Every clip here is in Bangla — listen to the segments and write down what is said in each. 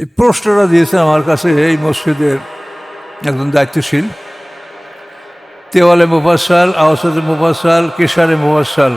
এই প্রশ্নটা দিয়েছে আমার কাছে এই মসজিদের একজন দায়িত্বশীল। তেওয়ালে মুফাসাল আওসাদে মুফাসাল কেশারে মুফাসাল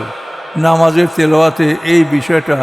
নামাজের তেলোয়াতে এই বিষয়টা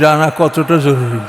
জানা কতটা জরুরি?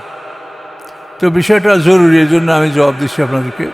তো বিষয়টা জরুরি, এই জন্য আমি জবাব দিচ্ছি আপনাদেরকে।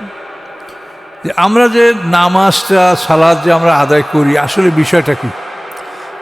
যে আমরা যে নামাজটা, সালাদ যে আমরা আদায় করি, আসলে বিষয়টা কি?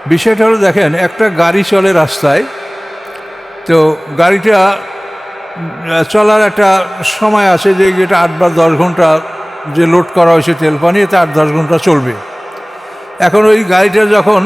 বিষয়টা হলো দেখেন, একটা গাড়ি চলে রাস্তায়, তো গাড়িটা চলার একটা সময় আছে যে এটা আট বা দশ ঘণ্টা যে লোড করা হয়েছে তেল পানি এতে আট দশ ঘণ্টা চলবে। এখন ওই গাড়িটা যখন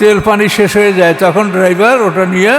তেল পানি শেষ হয়ে যায়, তখন ড্রাইভার ওটা নিয়ে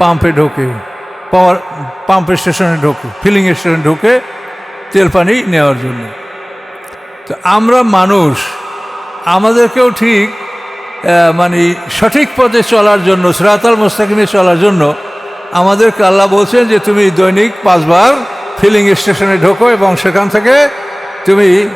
পাম্পে ঢোকে পাওয়ার পাম্প স্টেশনে ঢোকে ফিলিং স্টেশনে ঢোকে তেল পানি নেওয়ার জন্য। তো আমরা মানুষ, আমাদেরকেও ঠিক মানে সঠিক পথে চলার জন্য, সিরাতাল মোস্তাকিমে চলার জন্য আমাদেরকে আল্লাহ বলছেন যে তুমি দৈনিক পাঁচবার ফিলিং স্টেশনে ঢোকো এবং সেখান থেকে তুমি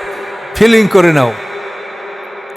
ফিলিং করে নাও।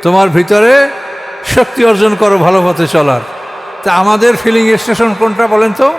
তোমার ভিতরে শক্তি অর্জন করো ভালো পথে চলার। তা আমাদের ফিলিং স্টেশন কোনটা বলেন তো?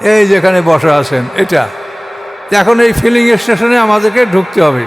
এই যেখানে বসা আছেন, এটা। এখন এই ফিলিং স্টেশনে আমাদেরকে ঢুকতে হবে।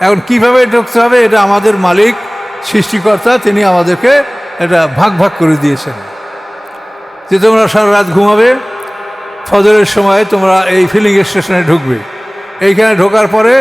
এখন কীভাবে ঢুকতে হবে? এটা আমাদের মালিক, সৃষ্টিকর্তা, তিনি আমাদেরকে এটা ভাগ ভাগ করে দিয়েছেন। যে তোমরা সারা রাত ঘুমাবে, ফজরের সময় তোমরা এই ফিলিং স্টেশনে ঢুকবে। এইখানে ঢোকার পরে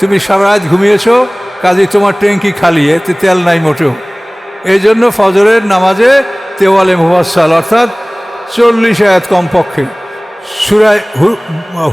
তুমি সারা রাত ঘুমিয়েছো কাজে তোমার ট্যাঙ্কি খালি, এতে তেল নাই মোটেও। এই জন্য ফজরের নামাজে তেওয়ালে মুফাসাল অর্থাৎ চল্লিশ আয়াত কমপক্ষে। সুরায়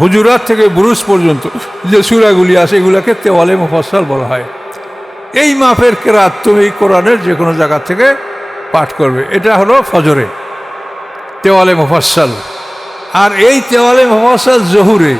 হুজুরাত থেকে বুরুজ পর্যন্ত যে সুরাগুলি আছে, এগুলোকে তেওয়ালে মুফাসাল বলা হয়। এই মাপের কেরাত তুমি কোরআনের যে কোনো জায়গা থেকে পাঠ করবে। এটা হলো ফজরে। তেওয়ালে মুফাসাল আর এই তেওয়ালে মুফাসাল জহুরে,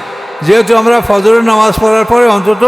যেহেতু আমরা ফজরের নামাজ পড়ার পরে অন্তত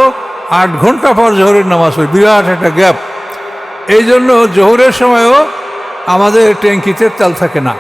আট ঘণ্টা পর জোহরের নামাজ পড়ি, বিরাট একটা গ্যাপ। এই জন্য জোহরের সময়ও আমাদের ট্যাঙ্কিতে তেল থাকে না।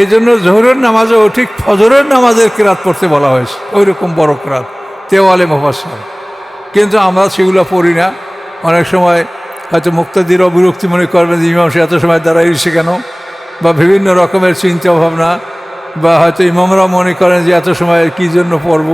এই জন্য জোহরের নামাজেও ঠিক ফজরের নামাজের কেরাত পড়তে বলা হয়েছে ওই রকম বড় কেরাত, তেওয়ালে মুফাসাল কিন্তু আমরা সেগুলো পড়ি না। অনেক সময় হয়তো মুক্তাদিরও বিরক্তি মনে করবেন ইমাম সাহেব এত সময় দাঁড়াইছে কেন? বা বিভিন্ন রকমের চিন্তা ভাবনা বা হয়তো ইমামরা মনে করেন যে এত সময় কী জন্য পড়ব,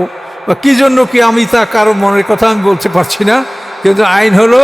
বা কী জন্য কি আমি তা কারও মনের কথা আমি বলতে পারছি না। কিন্তু আইন হলো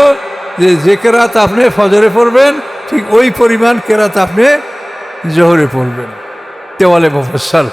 যে যে কেরাত আপনি ফজরে পড়বেন, ঠিক ওই পরিমাণ কেরাত আপনি জোহরে পড়বেন। তেওয়ালে মুফাসাল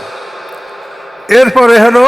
এরপরে হলো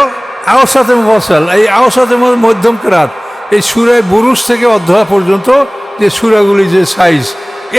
আওসাতে মুফাসাল এই আওসাতে মধ্যম কেরাত, এই সুরায় বুরুজ থেকে অধ্যয়া পর্যন্ত যে সুরাগুলি যে সাইজ,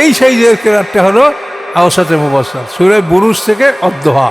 এই সাইজের কেরাতটা হলো আওসাতে মুফাসাল সুরে বুরুজ থেকে অধ্যহা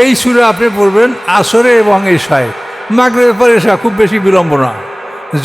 এই সুরে আপনি পড়বেন আসরে এবং এশায় মাগরের পরে এসা খুব বেশি বিলম্ব না।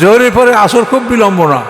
জোহরের পরে আসর খুব বিলম্ব না।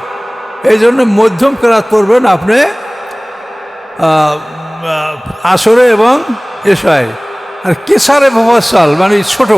এই জন্য মধ্যম কেরাত পড়বেন আপনি আসরে এবং এশায় আর কেসারে মফাসাল মানে ছোট।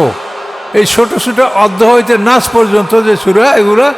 এই ছোট ছোট অর্ধ হইতে নাচ পর্যন্ত যে সুরা, এগুলা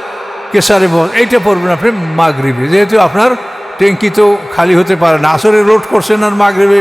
কেসারে এইটা পড়বেন আপনি মাগরিবে। যেহেতু আপনার ট্যাঙ্কি তো খালি হতে পারে না। আসরে লোড করছেন আর মাগরিবে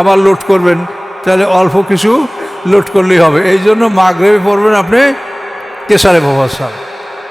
আবার লোড করবেন। তাহলে অল্প কিছু লোড করলেই হবে। এই জন্য মাগরিবে পড়বেন আপনি কেসারে মফাসাল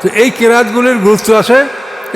তো এই কেরাতগুলির গুরুত্ব আছে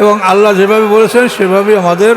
এবং আল্লাহ যেভাবে বলেছেন সেভাবে আমাদের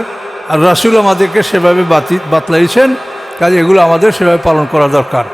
আর রাসুল আমাদেরকে সেভাবে বাতি বাতলাইছেন। কাজে এগুলো আমাদের সেভাবে পালন করা দরকার।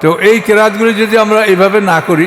তো এই কেরাতগুলি যদি আমরা এইভাবে না করি,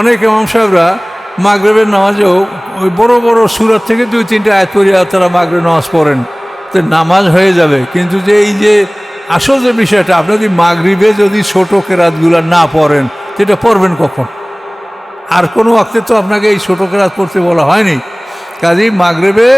অনেক ইমাম সাহেবরা মাগরেবের নামাজেও ওই বড় বড় সুরাত থেকে দুই, তিনটে আয়াত পড়িয়া তারা মাগরে নামাজ পড়েন। তো নামাজ হয়ে যাবে। কিন্তু যে এই যে আসল যে বিষয়টা, আপনি যদি মাগরিবে যদি ছোট কেরাতগুলো না পড়েন সেটা পড়বেন কখন? আর কোনো ওয়াক্তে তো আপনাকে এই ছোটো কেরাত পড়তে বলা হয়নি। কাজেই মাগরেবে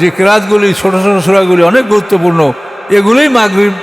যে কেরাতগুলি, ছোটো ছোটো সুরাগুলি অনেক গুরুত্বপূর্ণ, এগুলোই মাগরিব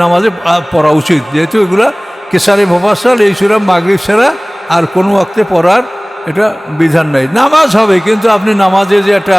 নামাজে পড়া উচিত। যেহেতু এগুলা কেসারে ভবাসাল এই সুরা মাগরিব ছাড়া আর কোনো ওয়াক্তে পড়ার এটা বিধান নাই। নামাজ হবে, কিন্তু আপনি নামাজে যে একটা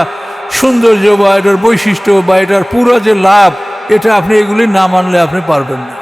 সৌন্দর্য বা এটার বৈশিষ্ট্য বা এটার পুরো যে লাভ, এটা আপনি এগুলি না মানলে আপনি পারবেন না।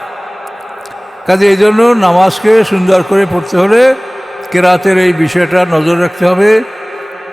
কাজে এই জন্য নামাজকে সুন্দর করে পড়তে হলে কেরাতের এই বিষয়টা নজর রাখতে হবে,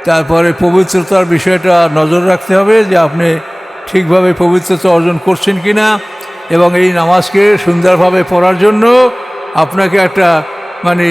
তারপরে পবিত্রতার বিষয়টা নজর রাখতে হবে যে আপনি ঠিকভাবে পবিত্রতা অর্জন করছেন কি না এবং এই নামাজকে সুন্দরভাবে পড়ার জন্য আপনাকে একটা মানে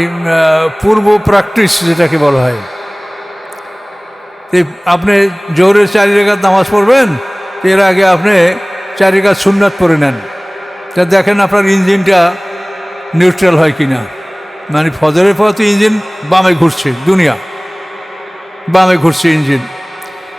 পূর্ব প্র্যাকটিস যেটাকে বলা হয়। আপনি জোহরের চারি রেখাত নামাজ পড়বেন এর আগে আপনি চারি রেখাত সুন্নাত পড়ে নেন। তা দেখেন আপনার ইঞ্জিনটা নিউট্রাল হয় কিনা। মানে ফজরের পর তো ইঞ্জিন বামে ঘুরছে, দুনিয়া। বামে ঘুরছে ইঞ্জিন।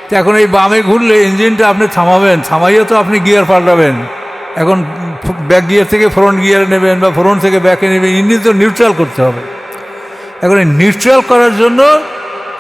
তো এখন এই বামে ঘুরলে ইঞ্জিনটা আপনি থামাবেন, থামাইয়ে তো আপনি গিয়ার পাল্টাবেন। এখন ব্যাক গিয়ার থেকে ফ্রন্ট গিয়ারে নেবেন বা ফ্রন্ট থেকে ব্যাকে নেবেন ইঞ্জিন তো নিউট্রাল করতে হবে। এখন নিউট্রাল করার জন্য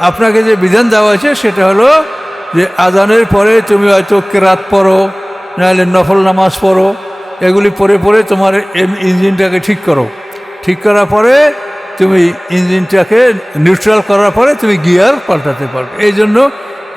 আপনাকে যে বিধান দেওয়া হয়েছে, সেটা হলো যে আজানের পরে তুমি হয়তো কেরাত পড়ো, নাহলে নফল নামাজ পড়ো, এগুলি পরে পরে তোমার ইঞ্জিনটাকে ঠিক করো। ঠিক করার পরে তুমি ইঞ্জিনটাকে নিউট্রাল করার পরে তুমি গিয়ার পাল্টাতে পারবে। এই জন্য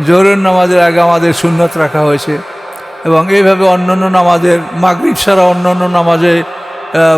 জোহরের নামাজের আগে আমাদের সুন্নত রাখা হয়েছে। এবং এইভাবে অন্যান্য নামাজের, মাগরিব ছাড়া অন্যান্য নামাজে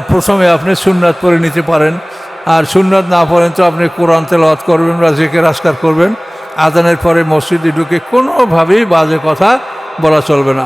প্রথমে আপনি সুন্নাত পড়ে নিতে পারেন। আর সুন্নাত না পড়েন তো আপনি কোরআন তেলাওয়াত করবেন বা জেকে রাস্কার করবেন। আজানের পরে মসজিদে ঢুকে কোনোভাবেই বাজে কথা বলা চলবে না।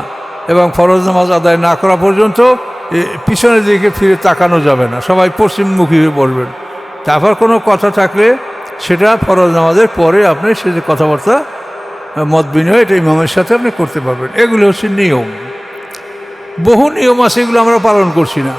এবং ফরজ নামাজ আদায় না করা পর্যন্ত পিছনের দিকে ফিরে তাকানো যাবে না। সবাই পশ্চিমমুখী হয়ে পড়বেন তারপর কোনো কথা থাকলে সেটা ফরজ নামাজের পরে আপনি সে কথাবার্তা মত বিনিময় এটা ইমামের সাথে আপনি করতে পারবেন। এগুলো হচ্ছে নিয়ম। বহু নিয়ম আছে, এগুলো আমরা পালন করছি না।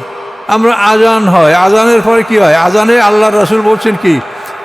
আমরা আজান হয়, আজানের পরে কি হয়? আজানে আল্লাহ রসুল বলছেন কি?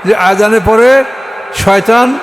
যে আজানের পরে শয়তান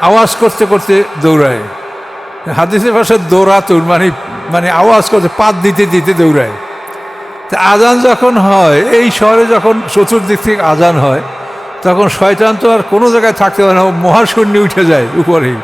আওয়াজ করতে করতে দৌড়ায়। হাদিসের পাশে দৌড়াতুর মানে মানে আওয়াজ করতে, পাত দিতে দিতে দৌড়ায়। তা আজান যখন হয়, এই শহরে যখন চতুর্দিক থেকে আজান হয়, তখন শয়তান তো আর কোনো জায়গায় থাকতে পারে না মহাশূন্য উঠে যায় উপরেই।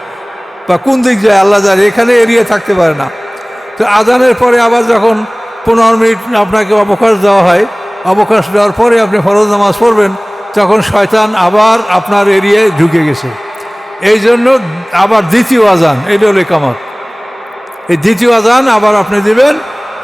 বা কোন দিক যায় আল্লাহ জানে, এখানে এরিয়া থাকতে পারে না। তো আজানের পরে আবার যখন পনেরো মিনিট আপনাকে অবকাশ দেওয়া হয়, অবকাশ দেওয়ার পরে আপনি ফরজ নামাজ পড়বেন, তখন শয়তান আবার আপনার এরিয়ায় ঢুকে গেছে। এই জন্য আবার দ্বিতীয় আজান, এটা হলো কামাত এই দ্বিতীয় আজান আবার আপনি দিবেন,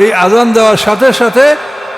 এই আজান দেওয়ার সাথে সাথে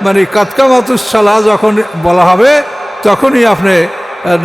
মানে কাতকামাতুসালা যখন বলা হবে, তখনই আপনি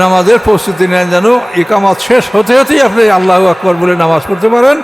নামাজের প্রস্তুতি নেন যেন একামাত শেষ হতে হতেই আপনি আল্লাহ আকবর বলে নামাজ পড়তে পারেন।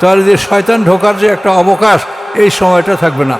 তাহলে যে শয়তান ঢোকার যে একটা অবকাশ, এই সময়টা থাকবে না।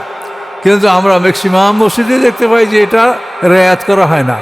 কিন্তু আমরা ম্যাক্সিমাম মসজিদে দেখতে পাই যে এটা রেয়াত করা হয় না।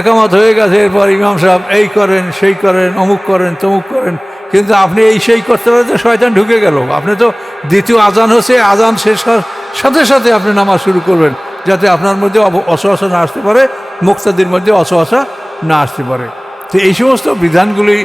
একামত হয়ে গেছে, এরপর ইমাম সাহেব এই করেন, সেই করেন, অমুক করেন, তমুক করেন। কিন্তু আপনি এই সেই করতে পারেন তো শয়তান ঢুকে গেল। আপনি তো দ্বিতীয় আজান হচ্ছে, আজান শেষ হওয়ার সাথে সাথে আপনি নামাজ শুরু করবেন, যাতে আপনার মধ্যে অসহসা না আসতে পারে, মুক্তাদির মধ্যে অসহসা না আসতে পারে। তো এই সমস্ত বিধানগুলি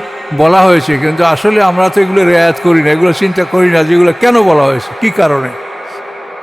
বলা হয়েছে, কিন্তু আসলে আমরা তো এগুলো রেয়াত করি না, এগুলো চিন্তা করি না যেগুলো কেন বলা হয়েছে, কি কারণে?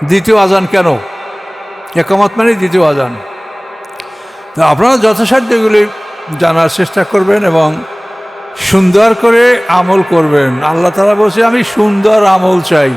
দ্বিতীয় আজান কেন? একামত মানে দ্বিতীয় আজান। তো আপনারা যথাসাধ্য এগুলি জানার চেষ্টা করবেন এবং সুন্দর করে আমল করবেন। আল্লাহ তালা বলছে, আমি সুন্দর আমল চাই।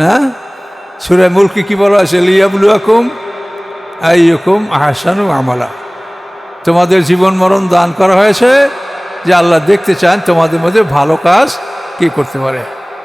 হ্যাঁ? সুরে মুলকি কী বলা আছে লিয়াবুলুয়াকুম আইয়কুম আহসানু আমালা। তোমাদের জীবন মরণ দান করা হয়েছে যে আল্লাহ দেখতে চান তোমাদের মধ্যে ভালো কাজ কি করতে পারে।